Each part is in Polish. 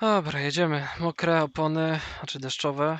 Dobra, jedziemy. Mokre opony, znaczy deszczowe,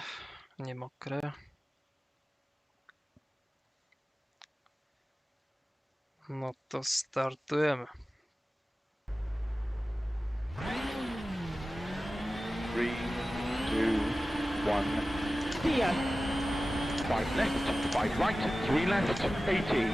nie mokre. No to startujemy. Three, two, one. Here. Five left, five right, three left, 80.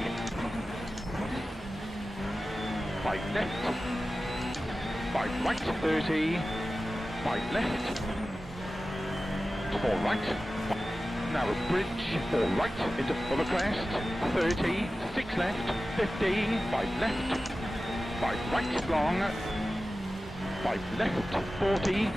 Five left, five right, 30. Five left, four right. Narrow bridge, four right into over crest, 30. Six left, 50. Five left, five right long. Five left, 40.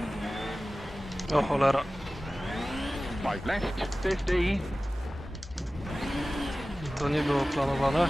O cholera. Five left, 50. To nie było planowane.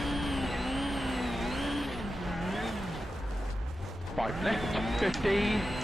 Five left, 50.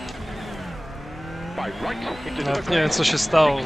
Nawet nie wiem co się stało.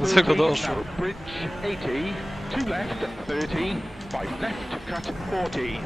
Do tego 30, doszło. narrow bridge, 80. Two left, 30. Five left, cut, 40.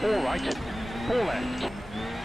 Four left.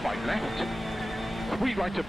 Five left, three right to.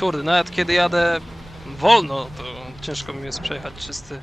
Kurde, nawet kiedy jadę wolno, to ciężko mi jest przejechać czysty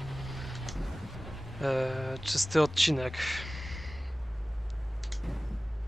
e, czysty odcinek.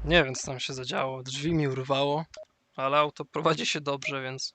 Nie wiem co tam się zadziało. Drzwi mi urwało, ale auto prowadzi się dobrze, więc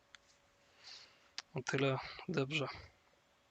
o tyle dobrze.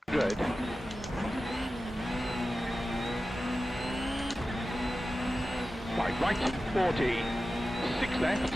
Good. Five right, 40. Six left.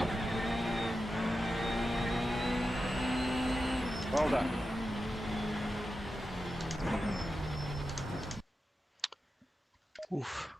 Well done. Uff.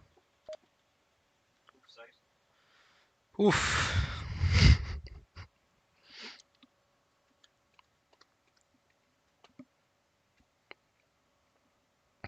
Uff.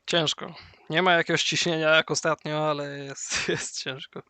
Ciężko. Nie ma jakiegoś ciśnienia jak ostatnio, ale jest, jest ciężko.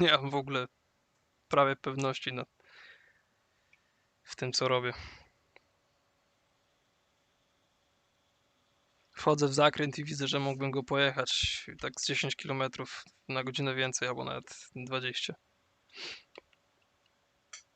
Nie mam w ogóle prawie pewności na, w tym, co robię. Wchodzę w zakręt i widzę, że mógłbym go pojechać tak z 10 km na godzinę więcej, albo nawet 20.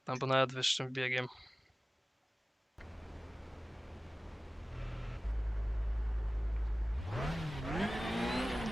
Albo nawet wyższym biegiem.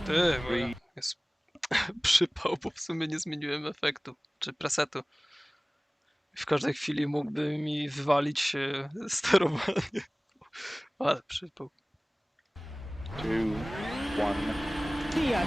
Ty, bo ja- jest przypał, bo w sumie nie zmieniłem efektu, czy presetu. W każdej chwili mógłby mi wywalić sterowanie. Ale przypał. Two, one, Here.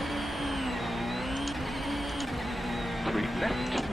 three left.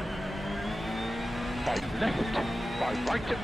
Five left. Five right.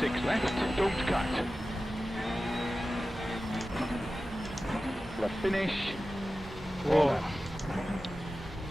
Six left. Don't cut. The finish. Wow.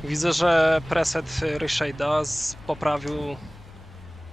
Widzę, że preset Reshade'a z- poprawił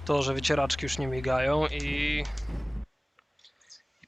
to, że wycieraczki już nie migają i...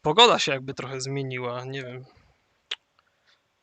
pogoda się jakby trochę zmieniła. Nie wiem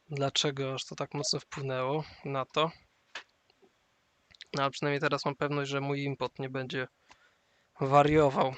dlaczego aż to tak mocno wpłynęło na to. No ale przynajmniej teraz mam pewność, że mój import nie będzie wariował.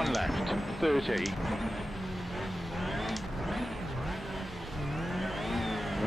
One left. 30.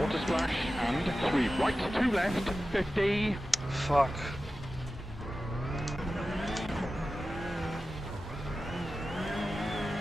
Water splash and three right, two left, 50. Fuck.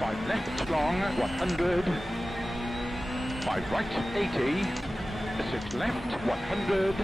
Five left long, 100. Five right, 80. Six left, 100.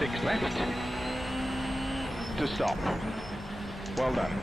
Six left. To stop. Well done.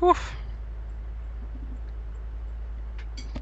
Uff.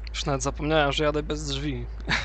Już nawet zapomniałem, że jadę bez drzwi.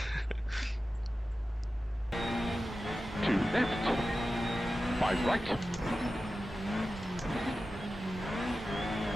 right.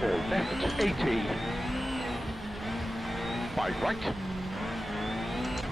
Four left, 80. Five right.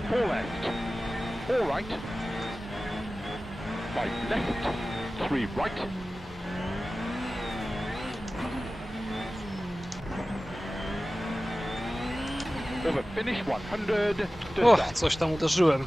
Four left. Four right. Five left. Three right. Over finish 100. To O, stop. coś tam uderzyłem.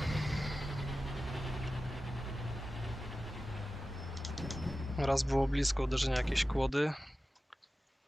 Raz było blisko uderzenia jakiejś kłody.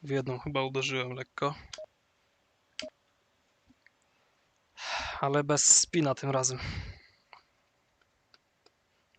W jedną chyba uderzyłem lekko. Ale bez spina tym razem.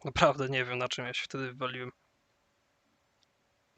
Naprawdę nie wiem na czym ja się wtedy wywaliłem.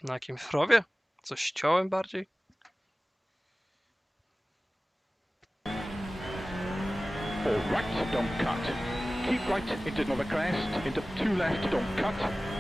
Na jakim chrowie? Coś ściąłem bardziej? Right, don't cut. Keep right into another crest. Into two left, don't cut.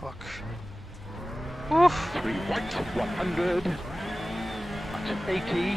Fuck. Uff. Three right, 100. At 80.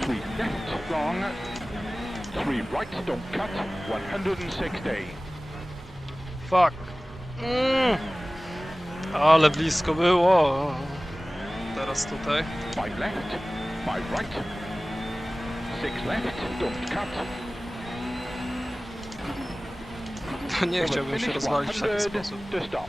Three left, long. Three right, don't cut. 160. Fuck. Mm. Ale blisko było. Teraz tutaj. Five left, five right. Six left, don't cut. Nie chciałbym się rozwalić w taki 100 sposób. To stop.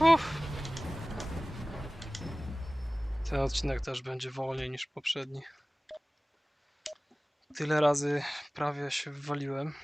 Uff. Ten odcinek też będzie wolniej niż poprzedni. Tyle razy prawie się wywaliłem.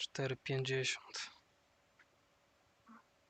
4,50.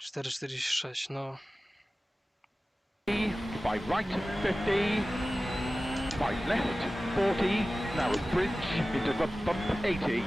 4,46, no. Five right, 50. by left, 40. Narrow bridge into the bump, 80.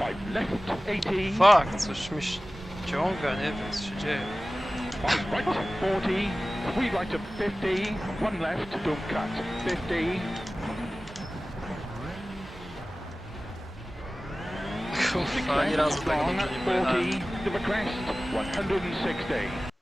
by left, 80. Fuck, coś mi ściąga, nie wiem co się dzieje. Five right, 40. Three right of 50. One left, don't cut, 50. Kurwa, ani razu dobrze nie 40. To the crest, 160.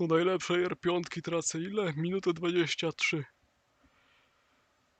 Po najlepszej R5 tracę ile? Minutę 23.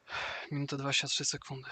Minutę 23 sekundy.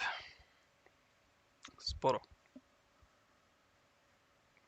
Sporo.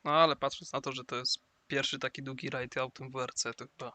No ale patrząc na to, że to jest pierwszy taki długi rajd autem WRC, to chyba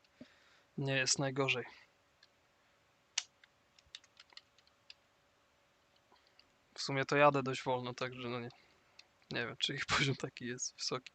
nie jest najgorzej. W sumie to jadę dość wolno, także no nie, nie wiem, czy ich poziom taki jest wysoki.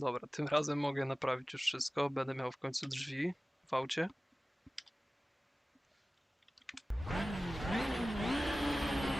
Dobra, tym razem mogę naprawić już wszystko. Będę miał w końcu drzwi w aucie.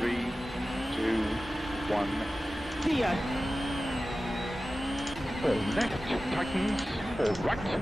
Three, two, one. See left, right.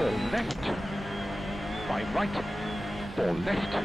All left. Right. Left.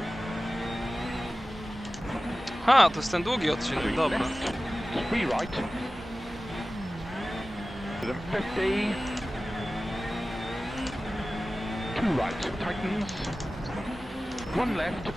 Ha, to jest ten długi odcinek, dobra. Three right. To the 50. Two right, tightens. One left.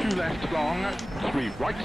Two left long, three right.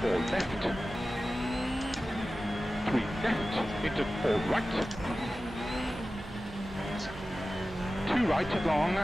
Four left. Three left into four right. Two right long.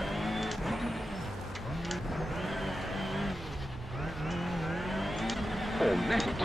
Four left.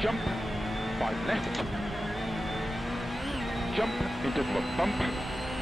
Jump. Five left. Jump into the bump.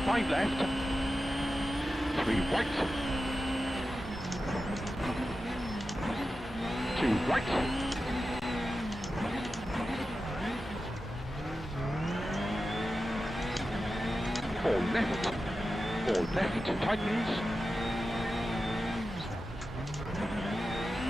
Five left. Three right. Two right. Four left. Left. Tightens.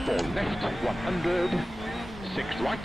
Four left. 100. Six right.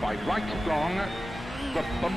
Five right. Long. The bump.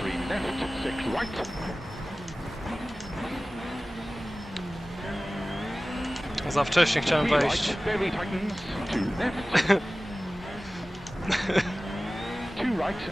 Three left. Six right. Za wcześnie chciałem wejść. right. Very tightens. Two left. Two right.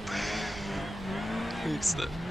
XD.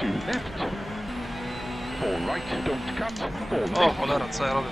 Two left. Four right, don't cut. Four O left. cholera, co ja robię?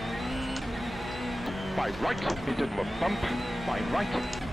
Five right, into the bump. Five right.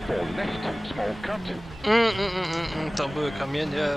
Four left, small cut. Mm, mm, mm, mm, mm, to były kamienie.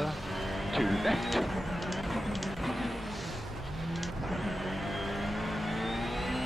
Two left.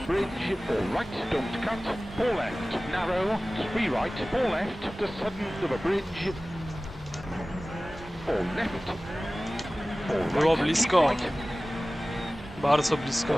bridge, four right, don't cut, four left, narrow, three right, four left, to sudden of a bridge, four left, Było blisko. Bardzo blisko.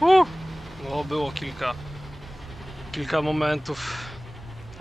Uh! No, było kilka. Kilka momentów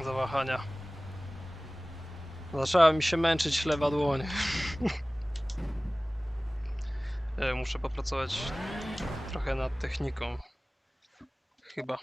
zawahania. Zaczęła mi się męczyć lewa dłoń. E, Muszę popracować trochę nad techniką. Chyba.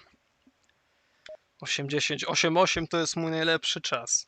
80, 8-8 to jest mój najlepszy czas.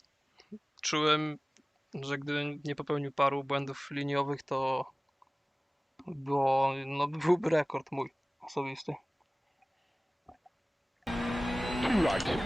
Czułem, że gdybym nie popełnił paru błędów liniowych, to było, no byłby rekord mój osobisty. Right, 100.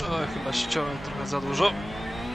No, chyba ściąłem trochę za dużo.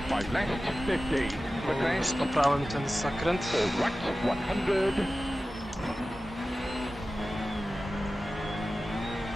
Five left, 50. Request. Spaprałem ten zakręt. Right, 100.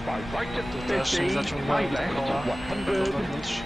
Five right, Tu też 50. zaciągnąłem Five te left, koła 100. do wewnątrz.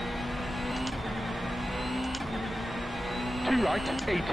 Two right, 80.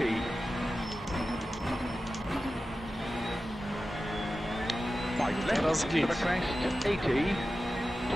Five left, Teraz to the crest, 80.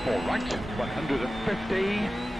Four right, 150.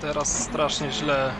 Teraz strasznie źle.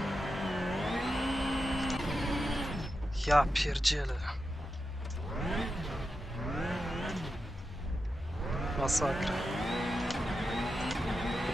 Ja pierdzielę. Masakra.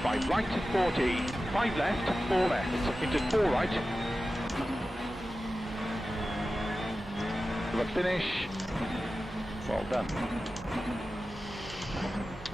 Five right, 40. Five left, four left. Into four right. The finish. Well done.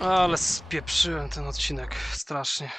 Ale spieprzyłem ten odcinek strasznie.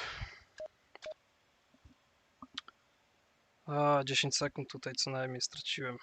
A, 10 sekund tutaj co najmniej straciłem.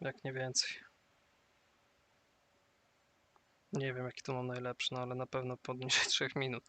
Jak nie więcej. Nie wiem jaki to mam najlepszy, no ale na pewno poniżej 3 minut.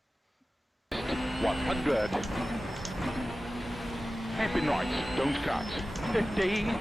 100. Hairpin right, don't cut. 50.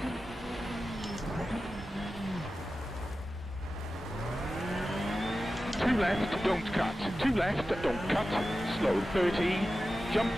Two left, don't cut. Two left, don't cut. Slow 30. Jump.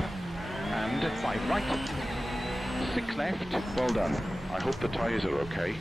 And five right. Six left. Well done. I hope the tyres are okay.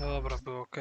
Dobra, było ok.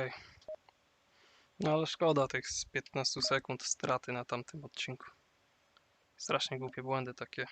No ale szkoda tych z 15 sekund straty na tamtym odcinku. Strasznie głupie błędy takie.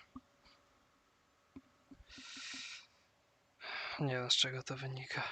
Nie wiem z czego to wynika.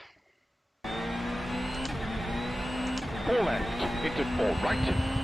Four left. Into four right.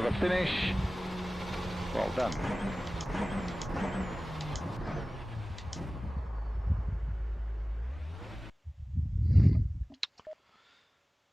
For the finish. Well done.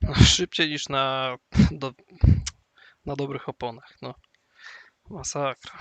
No, szybciej niż na, do, na dobrych oponach. No. Masakra.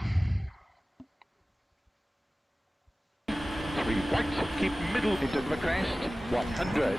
Three right, keep middle into the crest, 100.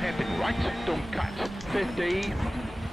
Hairpin right, don't cut, 50.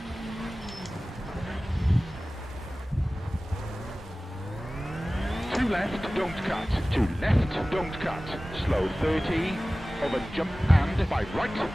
Two left, don't cut. Two left, don't cut. Slow 30. Over jump and five right.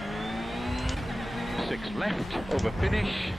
Six left, over finish.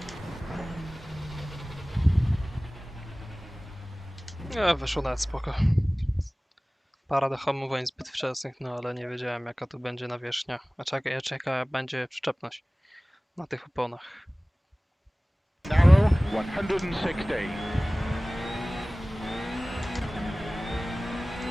Ja wyszło nawet spoko. Parada hamowań zbyt wczesnych, no ale nie wiedziałem jaka tu będzie nawierzchnia. A czekaj, ja czekaj, będzie przyczepność na tych oponach. Narrow, 160.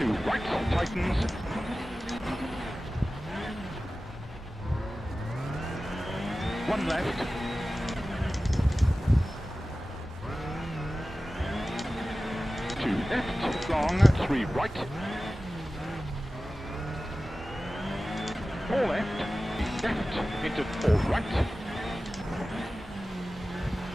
Two right, tightens. One left. Two left, long, three right. Four left, left, into four right.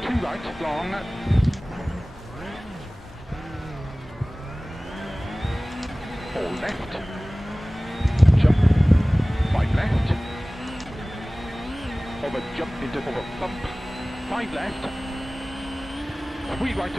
Two right, long. Four left. Jump. Five left. Over jump into over bump. Five left. Three right.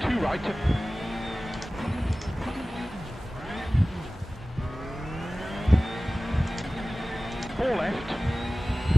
Two right. Four left.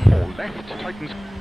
Four left. Tightens.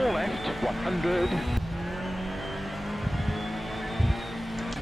Four left. 100.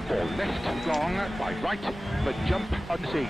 Four left. Long. By right. The jump unseen.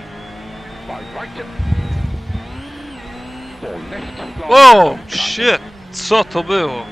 By right. Four left. Long. Shit! Co to było?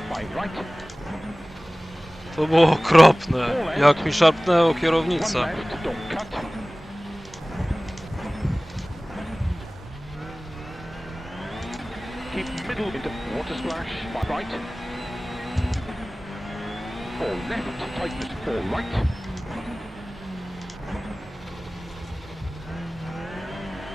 To było okropne. Jak mi szarpnęło kierownica. Keep middle into water splash, by right. Four left, tightness, four right.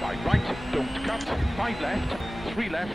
By right, don't cut. Five left, three left,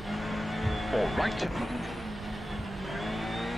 four right.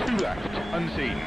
Two left, unseen.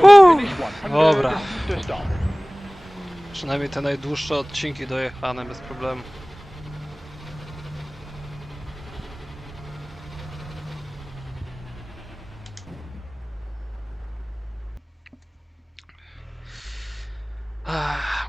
Fuh, Finish 100 dobra. Przynajmniej te najdłuższe odcinki dojechane bez problemu.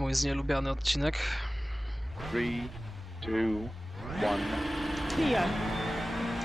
Mój znielubiany odcinek. Three, two, one. See ya.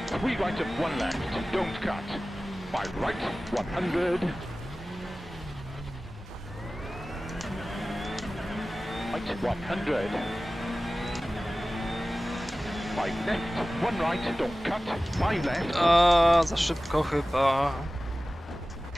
Three right and one left. Don't cut. Five right, 100. Right, 100. Five left, one right, don't cut. Five left. A, za szybko chyba.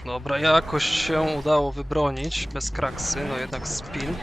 Dobra, jakoś się udało wybronić bez kraksy, no jednak spin.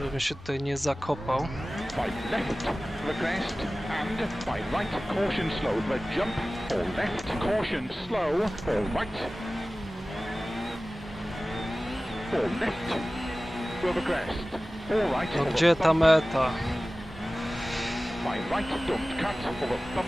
Żebym się tutaj nie zakopał. For No gdzie ta meta? five right, don't cut, over bump,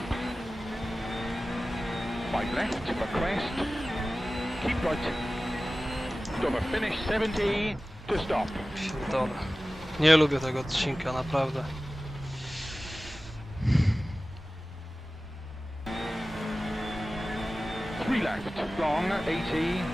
five left, the crest, keep right, the finish, 70, to stop, Pierdolę. Nie lubię tego odcinka, naprawdę. three left, long, 80,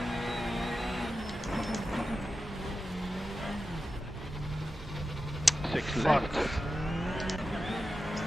six left,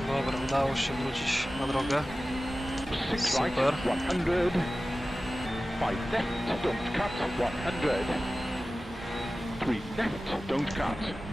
Dobra, udało się wrócić na drogę. Six right, Super. 100. Five left, don't cut, 100. Three left, don't cut.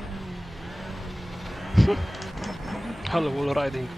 Ale wall riding.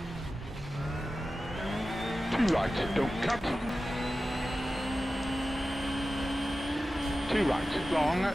Two right, don't cut. Two right, long.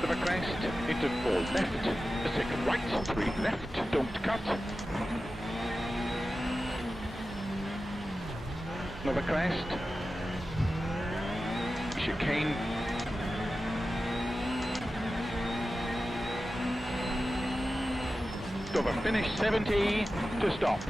The crest, four left, a second right, three left, don't cut. Another crest. Chicane the finish 70 to stop.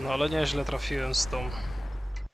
No ale nieźle trafiłem z tą...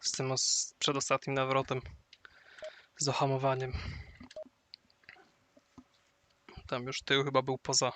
z tym os- przedostatnim nawrotem. Z ohamowaniem. Tam już tył chyba był poza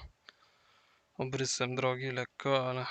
obrysem drogi lekko, ale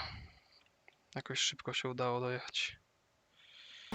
jakoś szybko się udało dojechać.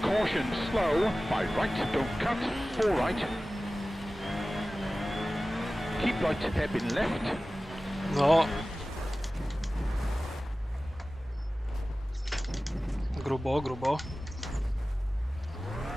Caution slow, five right, don't cut, four right. Keep right, hairpin left, No. Grubo, grubo.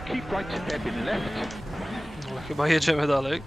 keep right, hairpin left, Ale chyba jedziemy dalej.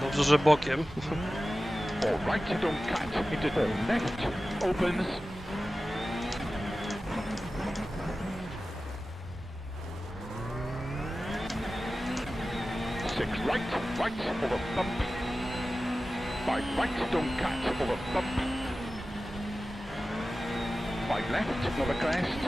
Dobrze, że bokiem. four right, don't cut, into four left, opens. Six right, right, over bump. Five right, don't cut, over bump. Five left, another crest.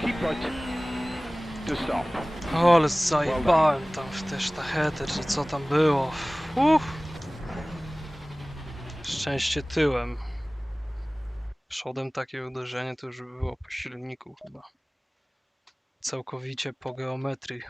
Keep right, to stop. O, ale zajebałem tam w te sztachety, czy co tam było. Uff. Szczęście tyłem. Przodem takie uderzenie to już by było po silniku chyba. całkowicie po geometrii.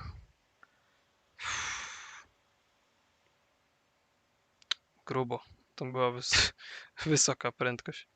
Grubo. To była wys wysoka prędkość.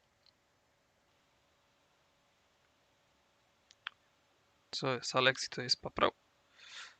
Co jest? Alexi to jest paprał.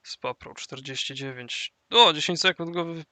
Z paprał 49. O, 10 sekund go wy...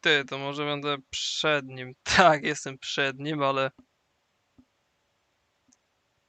Ty, to może będę przed nim. Tak, jestem przed nim, ale...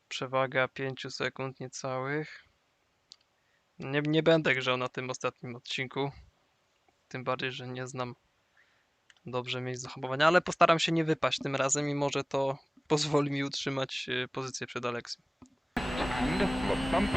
Przewaga 5 sekund niecałych. Nie, nie będę grzał na tym ostatnim odcinku. Tym bardziej, że nie znam dobrze miejsc do hamowania, ale postaram się nie wypaść tym razem i może to pozwoli mi utrzymać e, pozycję przed Aleksem. And for a bump.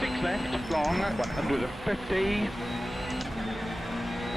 Six left, long, 150.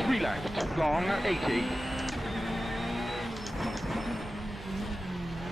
Three left, long, 80.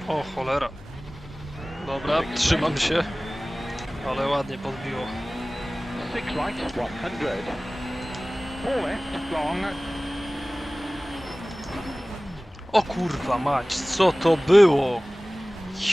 O cholera. Dobra, trzymam się. Ale ładnie podbiło. Six right, 100. Four left, long, O kurwa mać, co to było?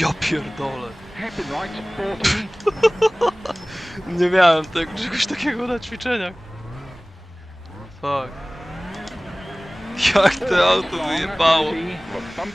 Ja pierdolę. hairpin right, 40. Nie miałem tego, czegoś takiego na ćwiczeniach. Fuck. Jak to auto wyjebało. Bump,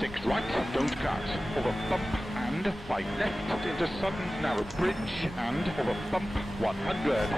six right, don't cut. Over bump and five left into sudden narrow bridge and over bump 100.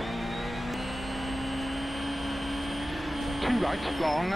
Two right, long,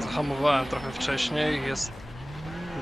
Zahamowałem trochę wcześniej, jest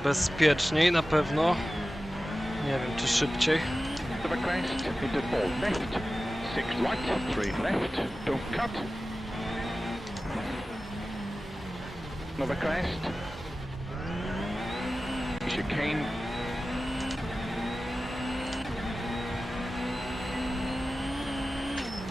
bezpieczniej na pewno. Nie wiem, czy szybciej. Another crest. Chicane.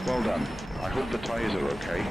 Well done. I hope the tyres are okay.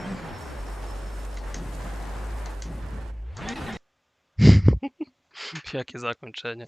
Jakie zakończenie.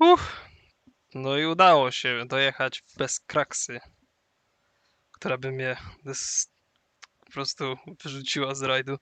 Uff. No i udało się dojechać bez kraksy, która by mnie po prostu wyrzuciła z rajdu.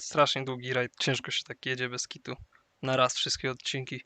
Strasznie długi rajd, ciężko się tak jedzie bez kitu. Na raz wszystkie odcinki.